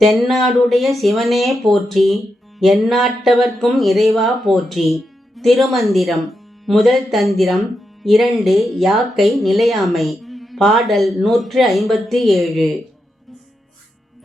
தென்னாடுடைய சிவனே போற்றி எந்நாட்டவர்க்கும் இறைவா போற்றி. திருமந்திரம் முதல் தந்திரம் இரண்டு யாக்கை நிலையாமை. பாடல் நூற்று ஐம்பத்தி ஏழு.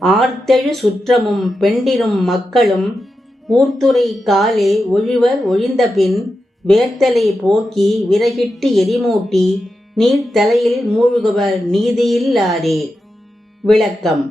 ஆர்த்தெழு சுற்றமும் பெண்டிரும் மக்களும் ஊர்த்துறை காலே ஒழிவர் ஒழிந்தபின் வேர்த்தலை போக்கி விறகிட்டு எரிமூட்டி நீர்த்தலையில் மூழ்குவர் நீதியில்லாரே. விளக்கம்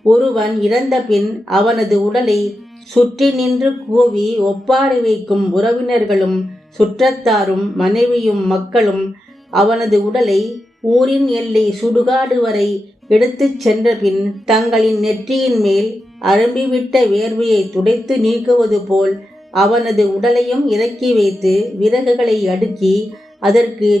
ஒருவன் இறந்தபின் அவனது உடலை சுற்றி நின்று கூவி ஒப்பாரி வைக்கும் உறவினர்களும் சுற்றத்தாரும் மனைவியும் மக்களும் அவனது உடலை ஊரின் எல்லை சுடுகாடு வரை எடுத்துச் சென்றபின் தங்களின் நெற்றியின் மேல் அரும்பிவிட்ட வேர்வையை துடைத்து நீக்குவது போல் அவனது உடலையும் இறக்கி வைத்து விறகுகளை அடுக்கி அதற்கு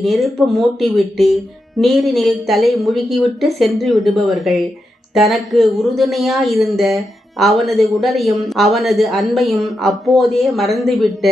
நெருப்பு மூட்டிவிட்டு நீரினில் தலை முழுகிவிட்டு சென்று விடுபவர்கள். தனக்கு உறுதுணையாயிருந்த அவனது உடலையும் அவனது அன்பையும் அப்போதே மறந்துவிட்ட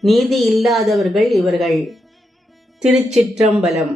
நீதி இல்லாதவர்கள் இவர்கள். திருச்சிற்றம்பலம்.